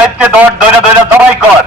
মুজাহিদকে দৌড় দৈরা দৈরা জবাই কর।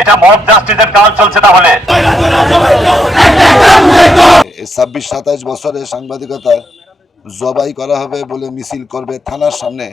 এটা মব জাস্টিসের কাজ চলছে তাহলে। ছাব্বিশ সাতাইশ বছরের সাংবাদিকতা জবাই করা হবে বলে মিছিল করবে থানার সামনে।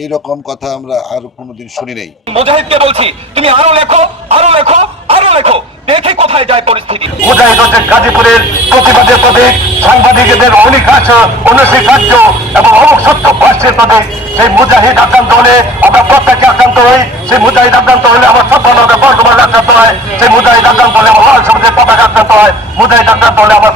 এই রকম কথা আমরা আর কোনোদিন শুনি নাই। মুজাহিদকে বলছি তুমি আরও লেখো আরও লেখো আরও লেখো। দেখে কোথায় যায় পরিস্থিতি। মুজাহিদ হচ্ছে গাজীপুরের প্রতিবাদের প্রতীক সাংবাদিকদের অনিকাশ অনুশিকার্য এবং অমুক সত্য পার্শ্বের প্রতীক। সেই মুজাহিদ আক্রান্ত হলে আমরা প্রত্যেকে আক্রান্ত হই। সেই মুজাহিদ আক্রান্ত হলে আমার সফলতা বর্তমান আক্রান্ত হয়। সেই মুজাহিদ আক্রান্ত হলে আমার লাল সবুজের পতাকা আক্রান্ত হয়। মুজাহিদ আক্রান্ত হলে আমার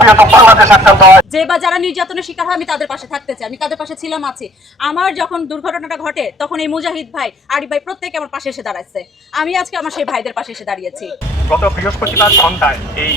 প্রিয়তম বাংলাদেশ আক্রান্ত হয়। যে বা যারা নির্যাতনের শিকার হয় আমি তাদের পাশে থাকতে চাই আমি তাদের পাশে ছিলাম আছি। আমার যখন দুর্ঘটনাটা ঘটে তখন এই মুজাহিদ ভাই আরিফ ভাই প্রত্যেকে আমার পাশে এসে দাঁড়াচ্ছে আমি আজকে আমার সেই ভাইদের পাশে এসে দাঁড়িয়েছি। গত বৃহস্পতিবার সন্ধ্যায় এই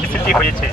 মিছিলটি হয়েছে।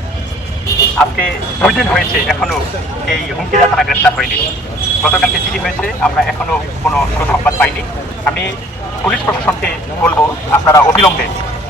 আজকে দুই দিন হয়েছে এখনও এই হুমকিরা থানা গ্রেপ্তার হয়নি। গতকালকে চিঠি হয়েছে আমরা এখনও কোনো সুসংবাদ পাইনি। আমি পুলিশ প্রশাসনকে বলব আপনারা অবিলম্বে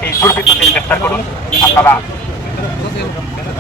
এই দুর্বৃত্তদের গ্রেপ্তার করুন। আপনারা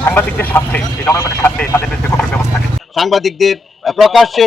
সাংবাদিকদের স্বার্থে এই জনগণের স্বার্থে তাদের বিরুদ্ধে কঠোর ব্যবস্থা সাংবাদিকদের প্রকাশ্যে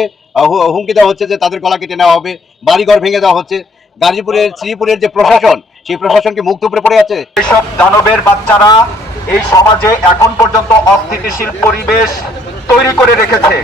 হুমকি দেওয়া হচ্ছে যে তাদের গলা কেটে নেওয়া হবে বাড়িঘর ভেঙে দেওয়া হচ্ছে। গাজীপুরের শ্রীপুরের যে প্রশাসন সেই প্রশাসনকে মুক্ত উপরে পড়ে আছে? এইসব দানবের বাচ্চারা এই সমাজে এখন পর্যন্ত অস্থিতিশীল পরিবেশ তৈরি করে রেখেছে।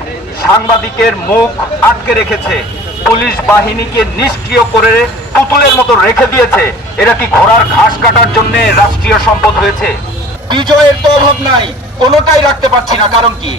সাংবাদিকের মুখ আটকে রেখেছে। পুলিশ বাহিনীকে নিষ্ক্রিয় করে পুতুলের মতো রেখে দিয়েছে। এরা কি ঘোড়ার ঘাস কাটার জন্য রাষ্ট্রীয় সম্পদ হয়েছে? বিজয়ের তো অভাব নাই। কোনোটাই রাখতে পারছি না। কারণ কি।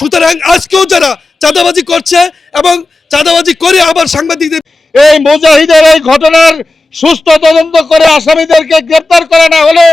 সুতরাং আজকেও যারা চাঁদাবাজি করছে এবং চাঁদাবাজি করে আবার সাংবাদিকদের এই মুজাহিদের এই ঘটনার সুস্থ তদন্ত করে আসামিদেরকে গ্রেপ্তার করা না হলে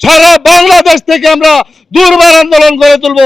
সারা বাংলাদেশ থেকে আমরা দুর্বার আন্দোলন করে তুলব।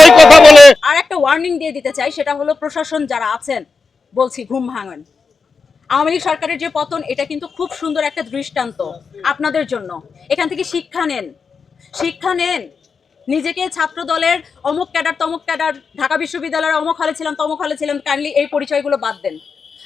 এই কথা বলে আর একটা ওয়ার্নিং দিয়ে দিতে চাই, সেটা হলো প্রশাসন যারা আছেন, বলছি ঘুম ভাঙেন। আওয়ামী লীগ সরকারের যে পতন, এটা কিন্তু খুব সুন্দর একটা দৃষ্টান্ত আপনাদের জন্য। এখান থেকে শিক্ষা নেন শিক্ষা নেন। নিজেকে ছাত্র দলের অমুক ক্যাডার, তমুক ক্যাডার, ঢাকা বিশ্ববিদ্যালয়ের অমুক হলে ছিলাম তমুক হলে ছিলাম কাইন্ডলি এই পরিচয়গুলো বাদ দেন।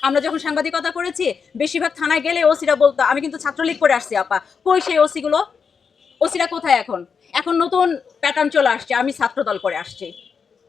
আমরা যখন সাংবাদিকতা করেছি, বেশিরভাগ থানায় গেলে ওসিরা বলতো, আমি কিন্তু ছাত্রলীগ করে আসছি, আপা। কই সেই ওসিগুলো? ওসিরা কোথায় এখন? এখন নতুন প্যাটার্ন চলে আসছে আমি ছাত্র দল করে আসছি।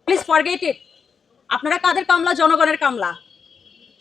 প্লিজ ফরগেট ইট আপনারা কাদের কামলা? জনগণের কামলা।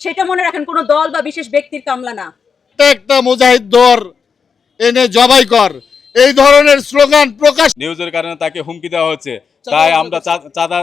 সেটা মনে রাখেন কোনো দল বা বিশেষ ব্যক্তির কামলা না। একটা মুজাহিদ দর এনে জবাই কর। এই ধরনের স্লোগান প্রকাশ নিউজের কারণে তাকে হুমকি দেওয়া হচ্ছে। তাই আমরা চাঁদা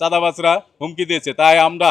চাঁদাবাজরা হুমকি দিয়েছে। তাই আমরা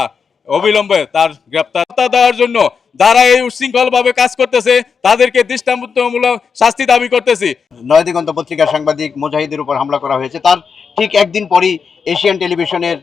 অবিলম্বে তার গ্রেপ্তার দেওয়ার জন্য যারা এই উশৃঙ্খল ভাবে কাজ করতেছে, তাদেরকে দৃষ্টান্তমূলক শাস্তি দাবি করতেছি। নয় দিগন্ত পত্রিকার সাংবাদিক মুজাহিদের উপর হামলা করা হয়েছে। তার ঠিক একদিন পরই এশিয়ান টেলিভিশনের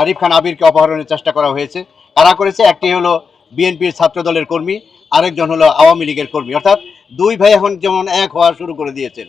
আরিফ খান আবিরকে অপহরণের চেষ্টা করা হয়েছে। কারা করেছে? একটি হলো বিএনপির ছাত্র দলের কর্মী, আরেকজন হলো আওয়ামী লীগের কর্মী। অর্থাৎ দুই ভাই এখন যেমন এক হওয়া শুরু করে দিয়েছেন।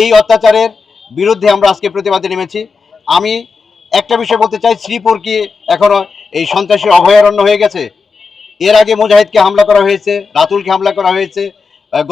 এই অত্যাচারের বিরুদ্ধে আমরা আজকে প্রতিবাদে নেমেছি। আমি একটা বিষয় বলতে চাই, শ্রীপুর কি এখনও এই সন্ত্রাসীর অভয়ারণ্য হয়ে গেছে। এর আগে মুজাহিদকে হামলা করা হয়েছে, রাতুলকে হামলা করা হয়েছে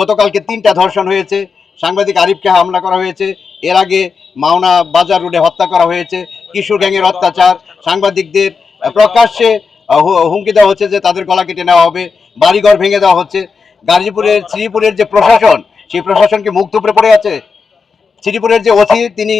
গতকালকে তিনটা ধর্ষণ হয়েছে, সাংবাদিক আরিফকে হামলা করা হয়েছে, এর আগে মাওনা বাজার রোডে হত্যা করা হয়েছে, কিশোর গ্যাংয়ের অত্যাচার, সাংবাদিকদের প্রকাশ্যে হুমকি দেওয়া হচ্ছে যে তাদের গলা কেটে নেওয়া হবে, বাড়িঘর ভেঙে দেওয়া হচ্ছে। গাজীপুরের শ্রীপুরের যে প্রশাসন, সেই প্রশাসনকে মুখ উপরে পড়ে আছে? শ্রীপুরের যে ওসি, তিনি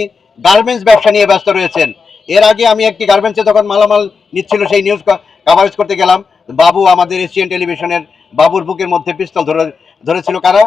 গার্মেন্টস ব্যবসা নিয়ে ব্যস্ত রয়েছেন। এর আগে আমি একটি গার্মেন্টসে যখন মালামাল নিচ্ছিল সেই নিউজ কাভারেজ করতে গেলাম, বাবু আমাদের এশিয়ান টেলিভিশনের বাবুর বুকের মধ্যে পিস্তল ধরে, ধরেছিল কারা?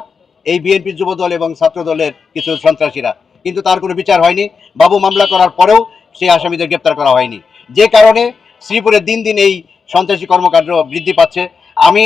এই বিএনপি যুব দল এবং ছাত্র দলের কিছু সন্ত্রাসীরা। কিন্তু তার কোনো বিচার হয়নি। বাবু মামলা করার পরেও সেই আসামিদের গ্রেপ্তার করা হয়নি। যে কারণে শ্রীপুরে দিন দিন এই সন্ত্রাসী কর্মকাণ্ড বৃদ্ধি পাচ্ছে। আমি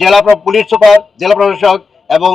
জেলা পুলিশ সুপার, জেলা প্রশাসক এবং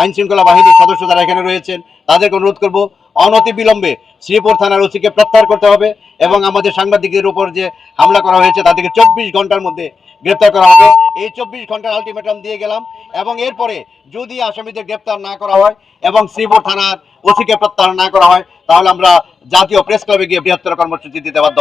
আইনশৃঙ্খলা বাহিনীর সদস্য যারা এখানে রয়েছেন, তাদেরকে অনুরোধ করব অনতি বিলম্বে শ্রীপুর থানার ওসিকে প্রত্যাহার করতে হবে এবং আমাদের সাংবাদিকদের উপর যে হামলা করা হয়েছে তাদেরকে চব্বিশ ঘণ্টার মধ্যে গ্রেপ্তার করা হবে এই চব্বিশ ঘণ্টার আলটিমেটাম দিয়ে গেলাম এবং এরপরে যদি আসামিদের গ্রেপ্তার না করা হয় এবং শ্রীপুর থানার ওসিকে প্রত্যাহার না করা হয়, তাহলে আমরা জাতীয় প্রেস ক্লাবে গিয়ে বৃহত্তর কর্মসূচি দিতে বাধ্য।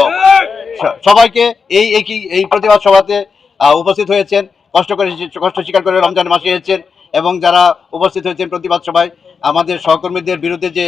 সবাইকে এই একই, এই প্রতিবাদ সভাতে উপস্থিত হয়েছেন, কষ্ট করে কষ্ট স্বীকার করে রমজান মাসে এসেছেন এবং যারা উপস্থিত হয়েছেন প্রতিবাদ সভায়, আমাদের সহকর্মীদের বিরুদ্ধে যে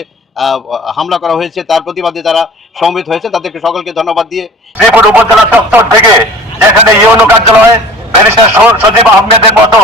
হামলা করা হয়েছে, তার প্রতিবাদে যারা সমবেত হয়েছেন তাদেরকে সকলকে ধন্যবাদ দিয়ে শ্রীপুর উপজেলা চত্বর থেকে যেখানে ইউনো কার্যালয় ব্যারিস্টার সজীব আহমেদের মতো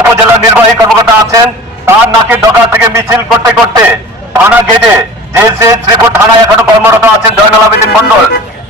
উপজেলা নির্বাহী কর্মকর্তা আছেন। তার নাকের ডগা থেকে মিছিল করতে করতে থানা গেটে যে যে শ্রীপুর থানায় এখনও কর্মরত আছেন জয়নাল আবেদিন মন্ডল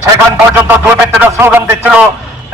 সেখান পর্যন্ত দুর্বৃত্তরা স্লোগান দিচ্ছিল,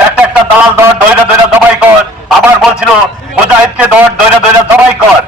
একটা একটা দালাল দর দৈরা দৈরা জবাই কর। আবার বলছিল, মুজাহিদকে দর দৈরা দৈরা জবাই কর।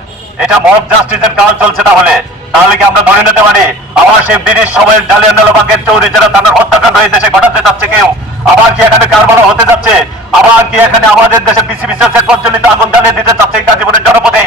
এটা মব জাস্টিসের কাজ চলছে তাহলে। তাহলে কি আমরা ধরে নিতে পারি? আবার সেই ব্রিটিশ সময়ের জালিয়ানওয়ালাবাগের চৌরি যারা তাদের হত্যাকাণ্ড এই দেশে ঘটাতে চাচ্ছে কেউ? আবার কি এখানে কারবার হতে যাচ্ছে? আবার কি এখানে আমাদের দেশে পিসি বিশ্বাসের প্রচলিত আগুন জ্বালিয়ে দিতে চাচ্ছে গাজীপুরের জনপথে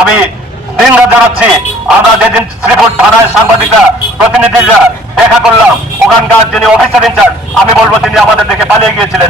আমি দিনরাত জানাচ্ছি আমরা যেদিন শ্রীপুর থানায় সাংবাদিকরা প্রতিনিধিরা দেখা করলাম ওখানকার যিনি অফিসার ইনচার্জ আমি বলব তিনি আমাদের দেখে পালিয়ে গিয়েছিলেন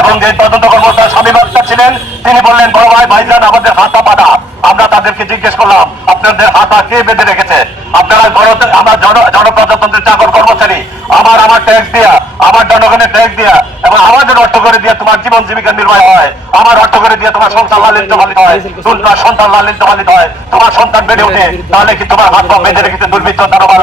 এবং যে তদন্ত কর্মকর্তা স্বামী বার্তা ছিলেন তিনি বললেন বড় ভাই ভাইজান আমাদের হাতা পাটা আমরা তাদেরকে জিজ্ঞেস করলাম আপনাদের হাতা কে বেঁধে রেখেছে? আপনারা গণ- আমার জনপ্রজাতন্ত্রের চাকর কর্মচারী আমার আমার ট্যাক্স দিয়া আমার জনগণের ট্যাক্স দিয়া এবং আমাদের অর্থ করে দিয়ে তোমার জীবন জীবিকা নির্বাহ হয়। আমার অর্থ করে দিয়ে তোমার সংসার লালিত পালিত হয়। তোমার সন্তান লালিত পালিত হয়। তোমার সন্তান বেড়ে ওঠে। তাহলে কি তোমার হাত পা বেঁধে রেখেছে দুর্বৃত্ত দারোবার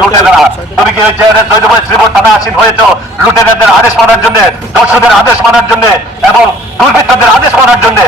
লুটেরা? তুমি কি ওই চেয়ারে জয়দেবয় শ্রীপুর থানা আসীন হয়েছ? লুটেরাদের আদেশ মানার জন্য, দর্শকদের আদেশ মানার জন্য এবং দুর্বৃত্তদের আদেশ মানার জন্য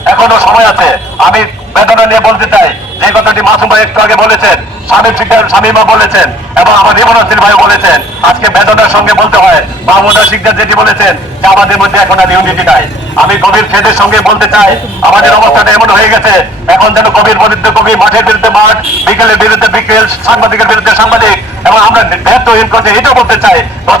এখনও সময় আছে। আমি বেদনা নিয়ে বলতে চাই যে কথাটি মাসুম ভাই একটু আগে বলেছেন, স্বামী শিক্ষার স্বামীমা বলেছেন এবং আমার রিমনাসির ভাই বলেছেন, আজকে বেদনার সঙ্গে বলতে হয়, মাহমুদা শিকদার যেটি বলেছেন, যে আমাদের মধ্যে এখন আর ইউনিটি নাই। আমি কবির খেদের সঙ্গে বলতে চাই, আমাদের অবস্থাটা এমন হয়ে গেছে, এখন যেন কবির বিরুদ্ধে কবি মাঠের বিরুদ্ধে মাঠ, বিকেলের বিরুদ্ধে বিকেল, সাংবাদিকের বিরুদ্ধে সাংবাদিক, এবং আমরা দায়িত্বহীন করতে এটাও বলতে চাই, গত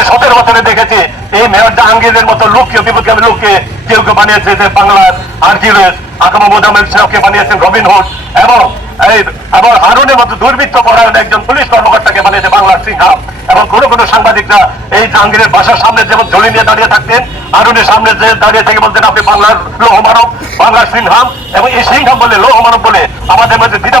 সতেরো বছরে দেখেছি, এই মেয়র জাহাঙ্গীরের মতো লোককে বিপক্ষে লোককে কেউ কেউ বানিয়েছে যে বাংলার আর্জিরেস আকামা মোজামেল সাহেবকে বানিয়েছেন রবিন হুড এবং এই এবং হারুনের মতো দুর্বৃত্ত পরায়ণ একজন পুলিশ কর্মকর্তাকে বানিয়েছে বাংলার সিংহাম। এবং কোনো কোনো সাংবাদিকরা এই জাহাঙ্গীরের বাসার সামনে যেমন ঝুলি নিয়ে দাঁড়িয়ে থাকতেন হারুনের সামনে যে দাঁড়িয়ে থেকে বলতেন আপনি বাংলার লৌহ মানব বাংলার সিংহাম। এবং এই সিংহাম বলে লৌহ মানব বলে আমাদের মধ্যে দ্বিধা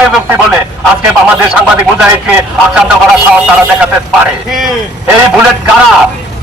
বিভক্তি বলে আজকে আমাদের সাংবাদিক মুজাহিদকে আক্রান্ত করার সাহস তারা দেখাতে পারে। এই বুলেট কারা?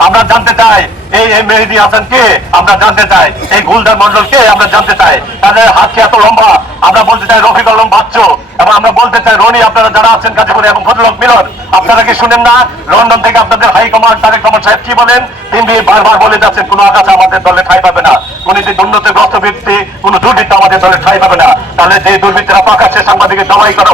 আমরা জানতে চাই এই এই মেহেদি হাসান কে আমরা জানতে চাই এই গুলদার মন্ডল কে আমরা জানতে চাই। তাদের হাত কি এত লম্বা? আমরা বলতে চাই রফিক আলম বাচ্চ এবং আমরা বলতে চাই রনি, আপনারা যারা আছেন গাজীপুরে এবং ফজলক মিলন, আপনারা কি শুনেন না? লন্ডন থেকে আপনাদের হাই কমান্ড তারেক রহমান সাহেব কি বলেন? তিনি বারবার বলে যাচ্ছেন কোনো আকাশ আমাদের দলে ঠাই পাবে না। কোন যে দুর্নীতিগ্রস্ত ব্যক্তি কোন দুর্নীতি আমাদের দলে ঠাই পাবে না। তাহলে যে দুর্নীতিরা পাকাচ্ছে সাংবাদিকের জমাই করা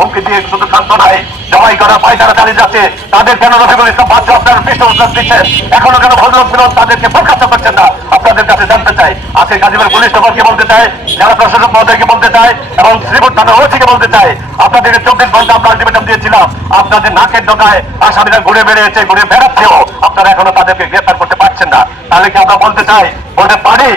হুমকি দিয়ে শুধু শান্ত নাই। জমাই করা পায়তারা চালিয়ে যাচ্ছে, তাদের কেন রফিকুল ইসলাম বাচ্চা আপনার পৃষ্ঠপোষক দিচ্ছেন এখনও কেন ভদ্রলোক মিলন তাদেরকে বরখাস্ত করছেন না, আপনাদের কাছে জানতে চাই। আজকে গাজীপুর পুলিশ সকলকে বলতে চাই যারা প্রশাসক মহোদয়কে বলতে চাই এবং শ্রীপুর থানা ওসিকে বলতে চাই আপনাদেরকে চব্বিশ ঘণ্টা আমরা আলটিমেটাম দিয়েছিলাম। আপনাদের নাকের ডোকায় আসামিরা ঘুরে বেড়েছে ঘুরে বেড়াচ্ছেও আপনারা এখনও তাদেরকে গ্রেফতার করতে পারছেন না। তাহলে কি আমরা বলতে চাই, বলতে পারি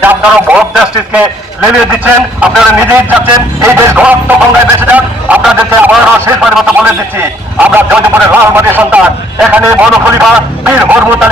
যে আপনারা মব জাস্টিসকে লেলিয়ে দিচ্ছেন, আপনারা নিজেই যাচ্ছেন, এই দেশ ঘরত্ব গঙ্গায় বেঁচে যান। আপনাদেরকে আবারও শেষবারের মতো বলে দিচ্ছি, আমরা জয়দেবপুরের রহমানের সন্তান এখানে মনোখলিফা বীর হরমুত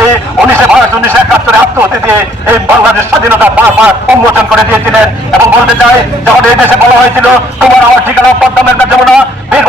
উনিশে মার্চ উনিশশো একাত্তরে আত্মহত্যা দিয়ে এই বাংলাদেশ স্বাধীনতা পারাপার উন্মোচন করে দিয়েছিলেন। এবং বলতে চাই, যখন এই দেশে বলা হয়েছিল, তোমার আমার ঠিকানা পদ্মামের কাছে না বীর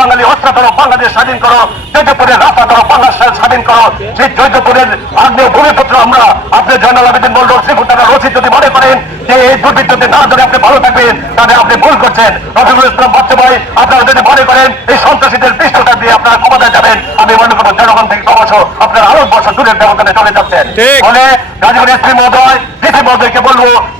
বাঙালি অস্ত্র করো বাংলাদেশ স্বাধীন করো জৈতপুরের রাস্তা করো বাংলাদেশ স্বাধীন করো। সেই জৈতপুরের আগ্নেয় ভূমিপুত্র আমরা আপনি জয়নাল আবেদিন বলল শ্রীপুতারা রচিত যদি মনে করেন যে এই দুর্বৃত্তদের না ধরে আপনি ভালো থাকবেন তাহলে আপনি ভুল করছেন। রফিকুল ইসলাম বাচ্চা ভাই আপনারা যদি মনে করেন এই সন্ত্রাসীদের পৃষ্ঠতা দিয়ে আপনারা ক্ষমতায় যাবেন আমি মনে করব জনগণ থেকে ক্রমশ আপনারা আরও বছর দূরের ব্যবধানে চলে যাচ্ছেন। ফলে গাজীপুর এসপি মহোদয় ডিসি মহোদয়কে বলব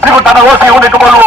শ্রীপুর থানা ওসি উনিকে বলব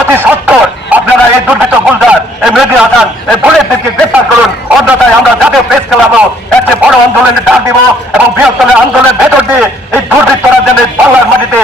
অতি সত্তর আপনারা এই দুর্বৃত্ত গুলদার আসান হাসান এই বুলেটদেরকে গ্রেফতার করুন। অন্যথায় আমরা যাতে প্রেস খেলাবো, একটি বড় আন্দোলনের ডাক দিব এবং বৃহত্তর আন্দোলনের ভেতর দিয়ে এই দুর্বৃত্তরা যেন এই বাংলার মাটিতে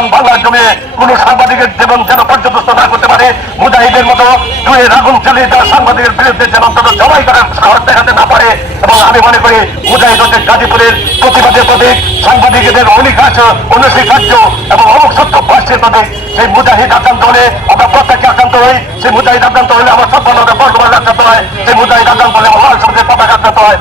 আবহাওয়ান বাংলার জমে কোনো সাংবাদিকের জীবন যেন পর্যদস্ত না করতে পারে। মুজাহিদের মতো দুয়ে আগুন চালিয়ে যাওয়া সাংবাদিকের বিরুদ্ধে যেন অন্তত জবাই করার সাহস দেখাতে না পারে। এবং আমি মনে করি মুজাহিদ হচ্ছে গাজীপুরের প্রতিবাদের প্রতীক, সাংবাদিকদের অনিকাশ অনুশীকার্য এবং অমুক সত্য পাশের প্রতীক। সেই মুজাহিদ আক্রান্ত হলে আমরা প্রত্যেককে আক্রান্ত হই। সেই মুজাহিদ আক্রান্ত হলে আমার সন্তানরা বর্তমানে আক্রান্ত হয়। সেই মুজাহিদ আক্রান্ত হলে আমার সঙ্গে পতাকা আক্রান্ত হয়।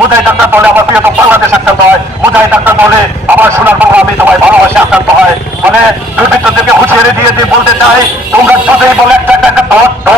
মুজাহিদ আক্রান্ত হলে আমার প্রিয়তম বাংলাদেশ আক্রান্ত হয়। মুজাহিদ আক্রান্ত হলে আমার সোনার বাংলা আমি তোমায় ভালোবাসে আক্রান্ত হয়। ফলে দুর্বৃত্তদেরকে হুঁশিয়ারি দিয়ে দিয়ে বলতে চাই, তোমরা যতই বলে একটা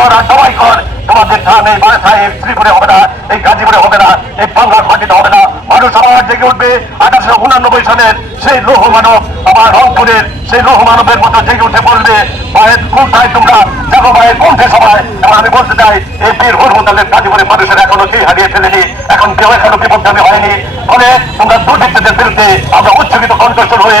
আর জবাই কর। তোমাদের ধান এই বারাসায় এই শ্রীপুরে হবে না, এই গাজীপুরে হবে না, এই বাংলার মাটিতে হবে না। মানুষ আমার জেগে উঠবে, আঠারোশো উনানব্বই সালের সেই লৌহ মানব আমার রংপুরের সেই লৌহ মানবের মতো জেগে উঠে বলবে ভাইয়ের কোথায় তোমরা? দেখো ভাইয়ের কোনঠে সবাই। আমি বলতে চাই, এই বীর হুরমুতালের গাজীপুরের মানুষের এখনও কি হারিয়ে ফেলেনি। এখন কেউ এখনও বিপদগামী হয়নি। ফলে তোমরা দুর্নীতিদের বিরুদ্ধে আমরা উচ্ছ্বসিত কণ্ঠস্বর হয়ে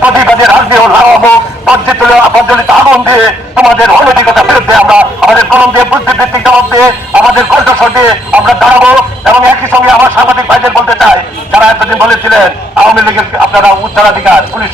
প্রতিবাদের রাজনীতি ও লাগাবো। পর্যটন প্রজ্বলিত আগুন দিয়ে তোমাদের অনৈতিকতার বিরুদ্ধে আমরা আমাদের কলম দিয়ে বুদ্ধিবৃত্তিক জবাব দিয়ে আমাদের কণ্ঠস্বর দিয়ে আমরা দাঁড়াবো। এবং একই সঙ্গে আমার সাংবাদিক ভাইদের বলতে চাই, যারা এতদিন বলেছিলেন, আওয়ামী লীগের আপনারা উত্তরাধিকার পুলিশ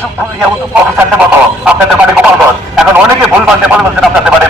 অফিসারদের মতো আপনাদের বাড়ি গোপালগঞ্জ। এখন অনেকে ভুল বান্ধে বলে বলছেন আপনাদের বাড়ি বগুড়া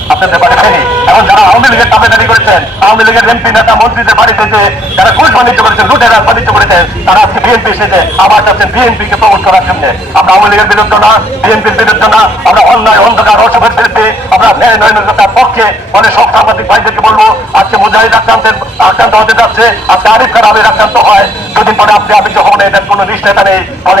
আপনাদের ফেনি এখন যারা আওয়ামী লীগের দাবেদারি করেছেন, আওয়ামী লীগের এমপি নেতা মন্ত্রীদের বাড়িতে যে যারা ঘুষ বাণিজ্য করেছেন লুটেরা বাণিজ্য করেছেন, তারা আজকে বিএনপি এসেছে, আবার চাচ্ছেন বিএনপি কে প্রমোট করার জন্য। আমরা আওয়ামী লীগের বিরুদ্ধে না বিএনপির বিরুদ্ধে না, আমরা অন্যায়, অন্ধকার অসুখের বিরুদ্ধে আমরা ন্যায় নৈতিকতার পক্ষে ফলে সব সাংবাদিক ভাইদেরকে বলব, আজকে মুজাহিদ আক্রান্তের আক্রান্ত হতে যাচ্ছে, আজকে আরিফ খান আমির আক্রান্ত হয়, দুদিন পরে আপনি আমি যখন এটার কোনো নিশ্চয়তা নেই ফলে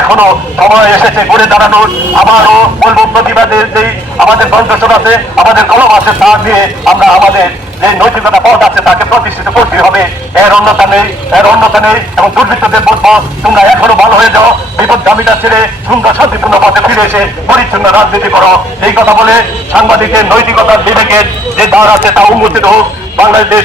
এখনও সময় এসেছে ঘুরে দাঁড়ানোর, আবারও বলব প্রতিবাদের যেই আমাদের কণ্ঠস্বর আছে, আমাদের আছে তা দিয়ে আমরা আমাদের যে নৈতিকতা পথ আছে তাকে প্রতিষ্ঠিত করতে হবে। এর অন্যতা নেই, এর অন্যতা নেই, এবং দুর্বৃত্তদের বলব, তোমরা এখনও ভালো হয়ে যাও বিপদগামীটা ছেড়ে সুন্দর শান্তিপূর্ণ পথে ফিরে এসে পরিচ্ছন্ন রাজনীতি করো। এই কথা বলে সাংবাদিকের নৈতিকতার বিবেকের যে দ্বার আছে তা উন্মোচিত হোক। বাংলাদেশ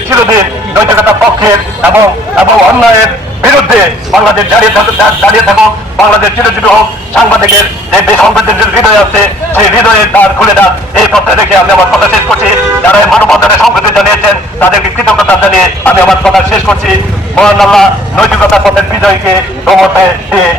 চিরদিন নৈতিকতার পক্ষের এবং এবং অন্যায়ের বিরুদ্ধে বাংলাদেশ দাঁড়িয়ে থাকুক দাঁড়িয়ে থাকুক, বাংলাদেশ চিরচির হোক, সাংবাদিকের যে বেসম্পদের যে হৃদয় আছে, সেই হৃদয়ের দ্বার খুলে দেন এই কথা দেখে আমি আমার কথা শেষ করছি। যারা এই মানবতার সংকটে জানিয়েছেন, তাদেরকে কৃতজ্ঞতা জানিয়ে আমি আমার কথা শেষ করছি। মহান আল্লাহ, নৈতিকতার পথের বিজয়কে তোমাতে দিয়ে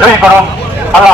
জয়ী করুন। আল্লাহ